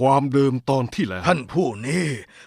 ความเดิมตอนที่แล้ว ท่านผู้นี้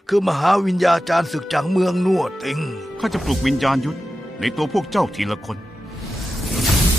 คือมหาวิญญาจารย์ศึกจากเมืองนวดติง ข้าจะปลุกวิญญาณยุทธในตัวพวกเจ้าทีละคน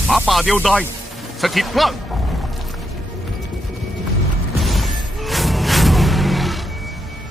หมาป่าเดียวดายสถิตพระ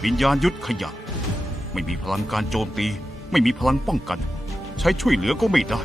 วิญญาณยุทธขยะไม่มีพลังการโจมตี ไม่มีพลังป้องกัน ใช้ช่วยเหลือก็ไม่ได้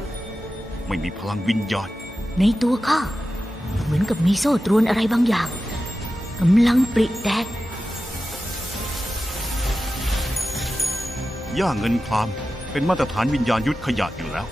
ไม่มีพลังวิญญาณ ในตัวข้า เหมือนกับมีโซ่ตรวนอะไรบางอย่าง กำลังปริแตก ย่าเงินคลามเป็นมาตรฐานวิญญาณยุทธขยะอยู่แล้ว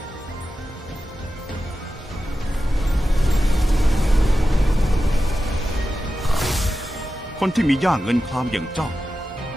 คนที่มีย่าเงินคลามอย่างเจ้า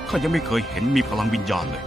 ข้ายังไม่เคยเห็นมีพลังวิญญาณเลย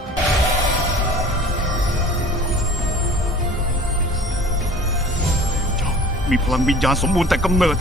เจ้ามีพลังวิญญาณสมบูรณ์แต่กำเนิด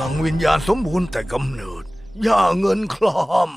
ลังวิญญาณสมบูรณ์แต่กำเนิด ย่าเงินคลาม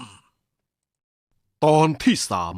ตอนที่สาม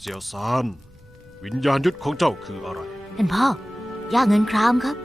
เสี่ยวซาน วิญญาณยุทธของเจ้าคืออะไร ท่านพ่อย่าเงินครามครับ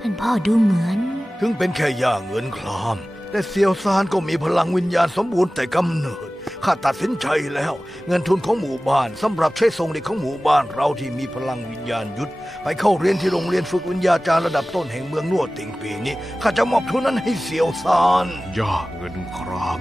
ท่านพ่อดูเหมือน ถึงเป็นแค่ย่าเงินคลาม แต่เซียวซานก็มีพลังวิญญาณสมบูรณ์แต่กำเนิด ข้าตัดสินใจแล้ว เงินทุนของหมู่บ้านสำหรับใช้ส่งเด็กของหมู่บ้านเราที่มีพลังวิญญาณยุทธไปเข้าเรียนที่โรงเรียนฝึกวิญญาจารย์ระดับต้นแห่งเมืองนวดติงปีนี้ข้าจะมอบทุนนั้นให้เซียวซานย่าเงินคราม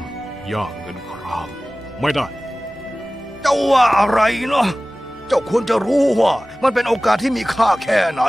ย่าเงินคราม ไม่ได้ เจ้าว่าอะไรเนาะ เจ้าควรจะรู้ว่ามันเป็นโอกาสที่มีค่าแค่ไหน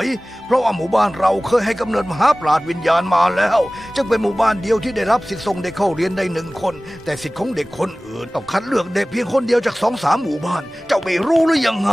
เพราะว่าหมู่บ้านเราเคยให้กำเนิดมหาปราดวิญญาณมาแล้ว จึงเป็นหมู่บ้านเดียวที่ได้รับสิทธิส่งเด็กเข้าเรียนได้หนึ่งคน แต่สิทธิของเด็กคนอื่นต้องคัดเลือกเด็กเพียงคนเดียวจากสองสามหมู่บ้าน เจ้าไม่รู้หรือยังไง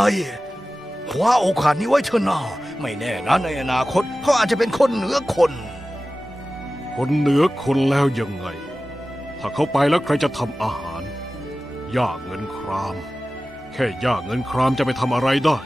คว้าโอกาสนี้ไว้เถอะนาไม่แน่นะในอนาคตเขาอาจจะเป็นคนเหนือคน คนเหนือคนแล้วยังไง ถ้าเขาไปแล้วใครจะทำอาหารย่าเงินคราม แค่ย่าเงินครามจะไปทำอะไรได้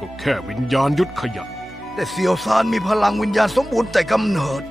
ก็แค่วิญญาณยุทธขยะ แต่เซียวซานมีพลังวิญญาณสมบูรณ์แต่กำเนิด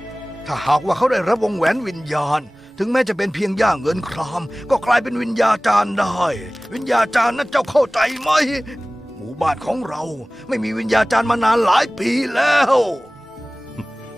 ถ้าหากว่าเขาได้รับวงแหวนวิญญาณ ถึงแม้จะเป็นเพียงย่างเงินคราม ก็กลายเป็นวิญญาจารย์ได้ วิญญาจารย์นั้นเจ้าเข้าใจไหม หมู่บ้านของเราไม่มีวิญญาจารย์มานานหลายปีแล้ว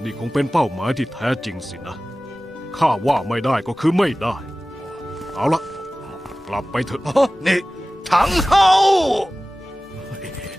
นี่คงเป็นเป้าหมายที่แท้จริงสินะ ข้าว่าไม่ได้ก็คือไม่ได้ เอาละกลับไปเถอะ นี่ ถังเฮา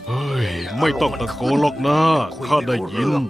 เฮ้ย ไม่ต้องตะโกนหรอกนะคุยข้าได้ยินไม่รู้เรื่อง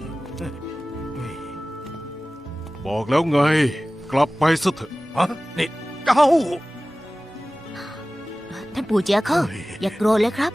บอกแล้วไง กลับไปซะเถอะฮะนี่เจ้าท่านปู่เจียเคอร์เฮ้ยอย่าโกรธเลยครับ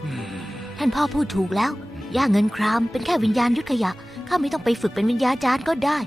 ท่านพ่อพูดถูกแล้ว ย่าเงินครามเป็นแค่วิญญาณยุทธขยะ ข้าไม่ต้องไปฝึกเป็นวิญญาจารย์ก็ได้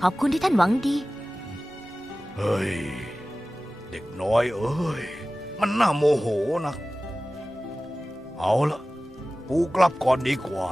ขอบคุณที่ท่านหวังดี เฮ้ย เด็กน้อยเอ้ย มันน่าโมโหนะ เอาละกูกลับก่อนดีกว่า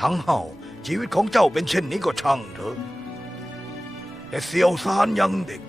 ทั้งเฮาชีวิตของเจ้าเป็นเช่นนี้ก็ช่างเถอะ แต่เซียวซานยังเด็ก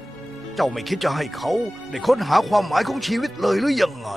เจ้าไม่คิดจะให้เขาได้ค้นหาความหมายของชีวิตเลยหรือยังไง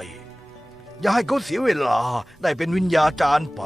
อย่าให้เขาเสียเวลาได้เป็นวิญญาจารย์ไป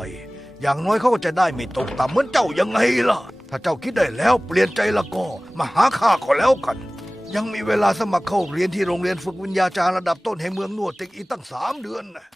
อย่างน้อยเขาก็จะได้ไม่ตกต่ำเหมือนเจ้ายังไงล่ะ ถ้าเจ้าคิดได้แล้วเปลี่ยนใจละก็มาหาข้าก็แล้วกัน ยังมีเวลาสมัครเข้าเรียนที่โรงเรียนฝึกวิญญาจารระดับต้นแห่งเมืองนวดติกอีกตั้งสามเดือนนะ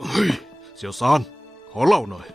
เฮ้ยเสี่ยวซานขอเล่าหน่อย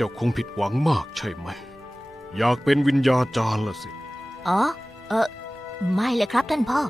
จ้าคงผิดหวังมากใช่ไหม อยากเป็นวิญญาจารย์ละสิ อ๋อ เออไม่เลยครับท่านพ่อ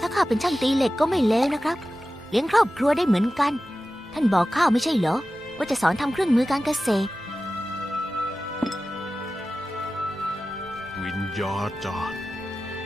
ถ้าข้าเป็นช่างตีเหล็กก็ไม่เลวนะครับ เลี้ยงครอบครัวได้เหมือนกัน ท่านบอกข้าไม่ใช่เหรอ ว่าจะสอนทำเครื่องมือการเกษตร วิญญาจารย์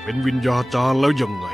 เป็นวิญญาจารย์แล้วยังไง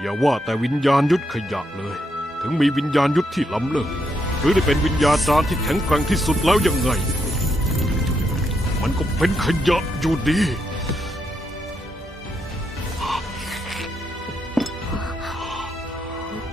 อย่าว่าแต่วิญญาณยุทธขยะเลย ถึงมีวิญญาณยุทธที่ล้ำเลิศหรือได้เป็นวิญญาจารย์ที่แข็งแกร่งที่สุดแล้วยังไง มันก็เป็นขยะอยู่ดี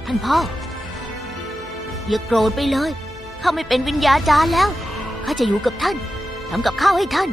ท่านพ่อ อย่าโกรธไปเลย ข้าไม่เป็นวิญญาจาร์แล้ว ข้าจะอยู่กับท่าน ทำกับข้าวให้ท่าน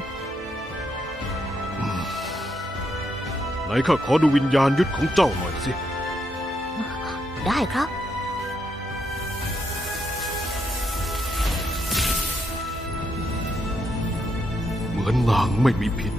ไหนข้าขอดูวิญญาณยุทธของเจ้าหน่อยสิ ได้ครับ มือนนางไม่มีผิด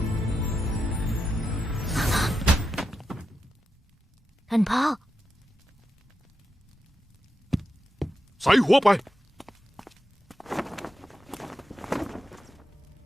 ท่านพ่อ ใส่หัวไป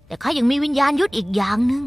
แต่ข้ายังมีวิญญาณยุทธอีกอย่างหนึ่ง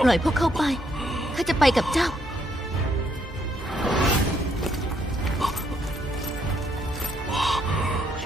ปล่อยพวกเขาไป ข้าจะไปกับเจ้า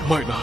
ไม่นะ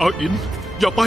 อาอิน อย่าไป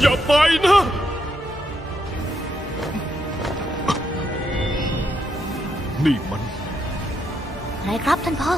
อย่าไปนะ นี่มันอะไรครับท่านพ่อ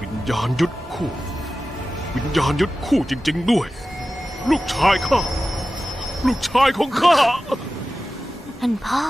วิญญาณยุทธคู่ วิญญาณยุทธคู่จริง ๆ ด้วย ลูกชายข้า ลูกชายของข้า ท่านพ่อ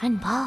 ท่านพ่อ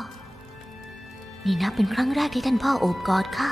นี่นับเป็นครั้งแรกที่ท่านพ่อโอบกอดข้า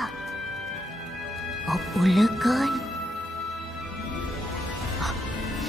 อบอุ่นเหลือเกิน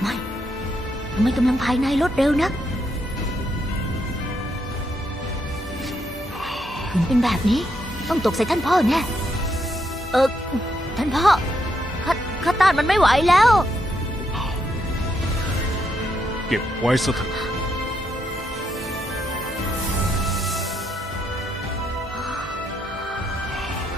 ไม่ทำไมกำลังภายในลดเร็วนักถึงเป็นแบบนี้ ต้องตกใส่ท่านพ่อแน่เออท่านพ่อข้าข้าต้านมันไม่ไหวแล้ว เก็บไว้ซะเถอะ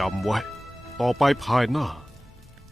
จำไว้ ต่อไปภายหน้า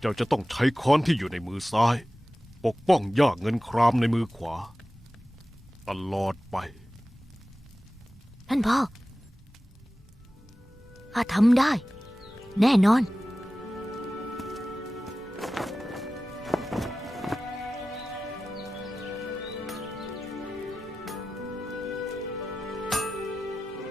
เจ้าจะต้องใช้ค้อนที่อยู่ในมือซ้าย ปกป้องย่าเงินครามในมือขวา ตลอดไป ท่านพ่อข้าทำได้ แน่นอน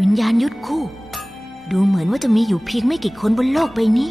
วิญญาณยุทธคู่ ดูเหมือนว่าจะมีอยู่เพียงไม่กี่คนบนโลกใบนี้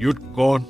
หยุดก่อน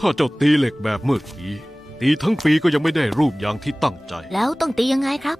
ถ้าเจ้าตีเหล็กแบบเมื่อกี้ตีทั้งปีก็ยังไม่ได้รูปอย่างที่ตั้งใจ แล้วต้องตียังไงครับ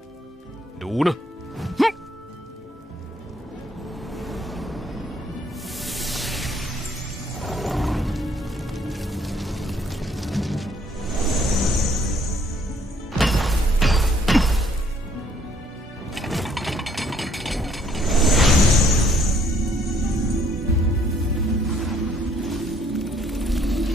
ดูนะ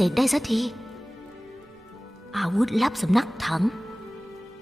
เสร็จได้สักที อาวุธลับสำนักถัง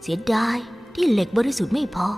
เสียดายที่เหล็กบริสุทธิ์ไม่พอ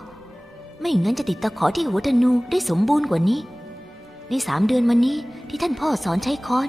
ไม่งั้นจะติดตะขอที่หัวธนูได้สมบูรณ์กว่านี้ ในสามเดือนมานี้ที่ท่านพ่อสอนใช้ค้อน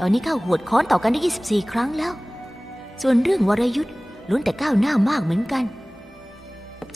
ตอนนี้ข้าหวดค้อนต่อกันได้ 24 ครั้งแล้ว ส่วนเรื่องวรยุทธ์ล้วนแต่ก้าวหน้ามากเหมือนกัน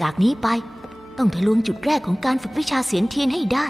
จากนี้ไปต้องทะลวงจุดแรกของการฝึกวิชาเสียนเทียนให้ได้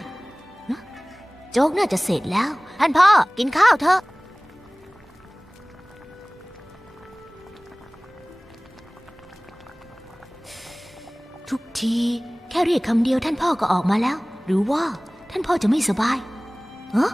นะโจ๊กน่าจะเสร็จแล้ว ท่านพ่อกินข้าวเถอะ ทุกทีแค่เรียกคำเดียวท่านพ่อก็ออกมาแล้ว หรือว่าท่านพ่อจะไม่สบายเออ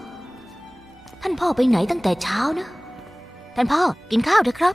ท่านพ่อไปไหนตั้งแต่เช้านะ ท่านพ่อกินข้าวเถอะครับ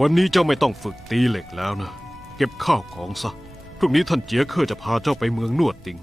วันนี้เจ้าไม่ต้องฝึกตีเหล็กแล้วนะ เก็บข้าวของซะ พรุ่งนี้ท่านเจียเคอร์จะพาเจ้าไปเมืองนวดติง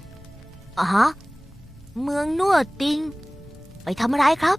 อ๋อฮะเมืองนวดติง ไปทำอะไรครับ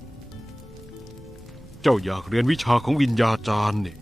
เจ้าอยากเรียนวิชาของวิญญาจารย์นี่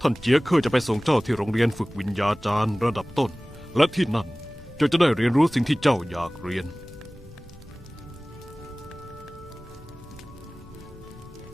ท่านเจียเคอร์จะไปส่งเจ้าที่โรงเรียนฝึกวิญญาจารย์ระดับต้น และที่นั่นเจ้าจะได้เรียนรู้สิ่งที่เจ้าอยากเรียน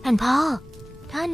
ท่านพ่อ ท่าน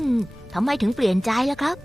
ทำไมถึงเปลี่ยนใจล่ะครับ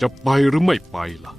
จะไปหรือไม่ไปล่ะ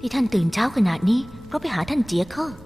ที่ท่านตื่นเช้าขนาดนี้เพราะไปหาท่านเจียเคอร์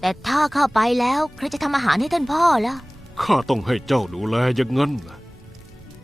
แต่ถ้าเข้าไปแล้ว ใครจะทำอาหารให้ท่านพ่อล่ะ ข้าต้องให้เจ้าดูแลอย่างนั้นแหละ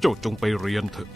เจ้าจงไปเรียนเถอะ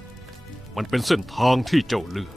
มันเป็นเส้นทางที่เจ้าเลือก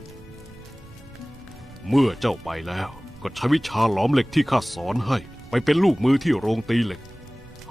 เมื่อเจ้าไปแล้วก็ใช้วิชาหลอมเหล็กที่ข้าสอนให้ ไปเป็นลูกมือที่โรงตีเหล็ก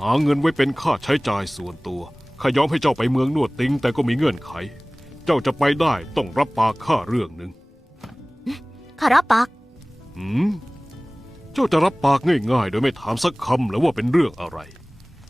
หาเงินไว้เป็นค่าใช้จ่ายส่วนตัว ข้ายอมให้เจ้าไปเมืองนวดติงแต่ก็มีเงื่อนไข เจ้าจะไปได้ต้องรับปากข้าเรื่องหนึ่งข้ารับปาก หืม เจ้าจะรับปากง่ายๆ โดยไม่ถามสักคำแล้วว่าเป็นเรื่องอะไร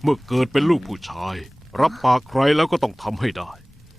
เมื่อเกิดเป็นลูกผู้ชาย รับปากใครแล้วก็ต้องทำให้ได้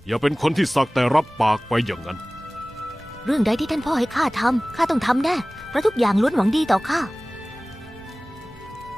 อย่าเป็นคนที่สักแต่รับปากไปอย่างนั้น เรื่องใดที่ท่านพ่อให้ข้าทำข้าต้องทำแน่เพราะทุกอย่างล้วนหวังดีต่อข้า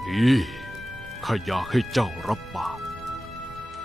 ดีข้าอยากให้เจ้ารับปาก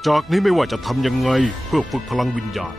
จากนี้ไม่ว่าจะทำยังไงเพื่อฝึกพลังวิญญาณ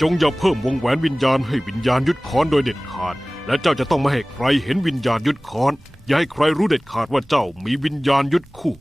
จงอย่าเพิ่มวงแหวนวิญญาณให้วิญญาณยึดค้อนโดยเด็ดขาด และเจ้าจะต้องไม่ให้ใครเห็นวิญญาณยึดค้อน อย่าให้ใครรู้เด็ดขาดว่าเจ้ามีวิญญาณยึดคู่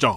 เจ้า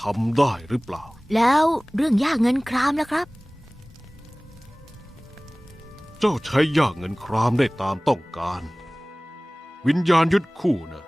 ทำได้หรือเปล่า แล้วเรื่องย่าเงินครามล่ะครับ เจ้าใช้ยากเงินครามได้ตามต้องการ วิญญาณยุดคู่นะ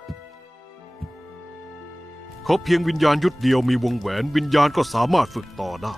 เขาเพียงวิญญาณยุดเดียวมีวงแหวนวิญญาณก็สามารถฝึกต่อได้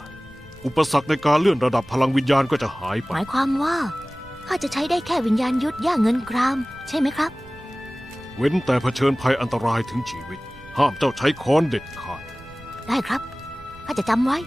อุปสรรคในการเลื่อนระดับพลังวิญญาณก็จะหายไป หมายความว่าข้าจะใช้ได้แค่วิญญาณยุทธย่าเงินคราม ใช่ไหมครับ เว้นแต่เผชิญภัยอันตรายถึงชีวิต ห้ามเจ้าใช้ค้อนเด็ดขาด ได้ครับ ข้าจะจำไว้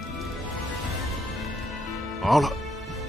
เอาละ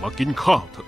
มากินข้าวเถอะ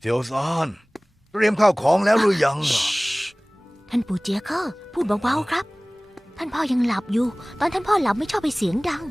เซียวซานเตรียมข้าวของแล้วหรือยังล่ะท่านปู่เจียเคอร์พูดเบาๆครับ ท่านพ่อยังหลับอยู่ ตอนท่านพ่อหลับไม่ชอบไปเสียงดัง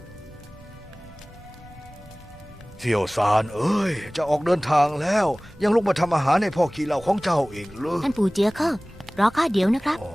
เซียวซานเอ้ย จะออกเดินทางแล้ว ยังลุกมาทำอาหารให้พ่อขี้เหล่าของเจ้าอีกเลยท่านปู่เจียเคอร์รอข้าเดี๋ยวนะครับอ๋อ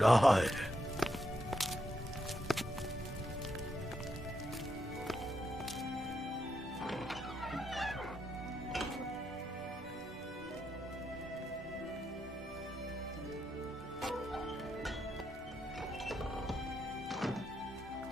ได้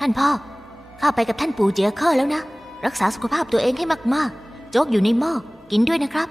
ท่านพ่อ ข้าไปกับท่านปู่เจียเคอร์แล้วนะ รักษาสุขภาพตัวเองให้มากๆ โจ๊กอยู่ในหม้อกินด้วยนะครับ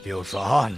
เซียวซาน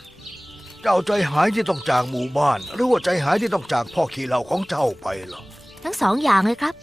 เจ้าใจหายที่ต้องจากหมู่บ้าน หรือว่าใจหายที่ต้องจากพ่อขี้เหล่าของเจ้าไปล่ะทั้งสองอย่างเลยครับ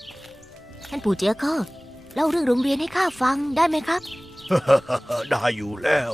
ท่านปู่เจียเคอร์ เล่าเรื่องโรงเรียนให้ข้าฟังได้ไหมครับ ได้อยู่แล้ว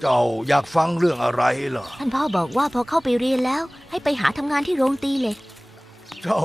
เจ้าอยากฟังเรื่องอะไรล่ะท่านพ่อบอกว่าพอเข้าไปเรียนแล้ว ให้ไปหาทำงานที่โรงตีเหล็ก เจ้า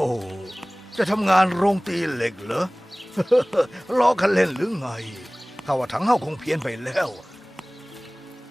จะทำงานโรงตีเหล็กเหรอ ล้อกันเล่นหรือไงถ้าว่าถังเฮาคงเพี้ยนไปแล้ว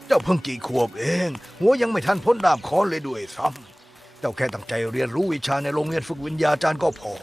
เจ้าเพิ่งกี่ขวบเอง หัวยังไม่ทันพ้นดาบค้อนเลยด้วยซ้ำเจ้าแค่ตั้งใจเรียนรู้วิชาในโรงเรียนฝึกวิญญาจารย์ก็พอ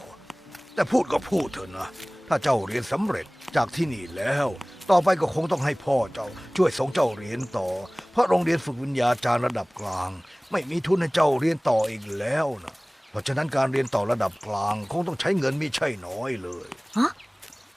แต่พูดก็พูดเถอะนะ ถ้าเจ้าเรียนสำเร็จจากที่นี่แล้ว ต่อไปก็คงต้องให้พ่อเจ้าช่วยส่งเจ้าเรียนต่อ เพราะโรงเรียนฝึกวิญญาจารย์ระดับกลาง ไม่มีทุนให้เจ้าเรียนต่ออีกแล้วนะเพราะฉะนั้นการเรียนต่อระดับกลางคงต้องใช้เงินไม่ใช่น้อยเลยฮะ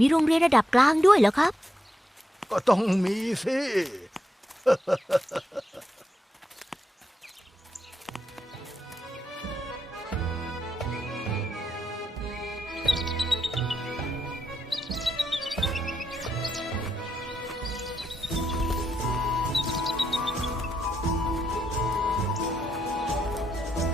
มีโรงเรียนระดับกลางด้วยเหรอครับ ก็ต้องมีสิ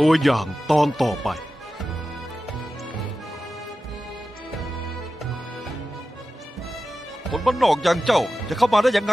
ตัวอย่างตอนต่อไป คนบ้านนอกอย่างเจ้าจะเข้ามาได้ยังไง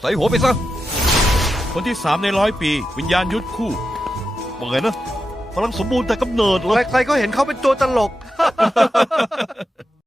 ใส่หัวไปซะ คนที่สามในร้อยปี วิญญาณยุทธคู่ว่าไงนะพลังสมบูรณ์แต่กำเนิดเหรอใครๆก็เห็นเขาเป็นตัวตลก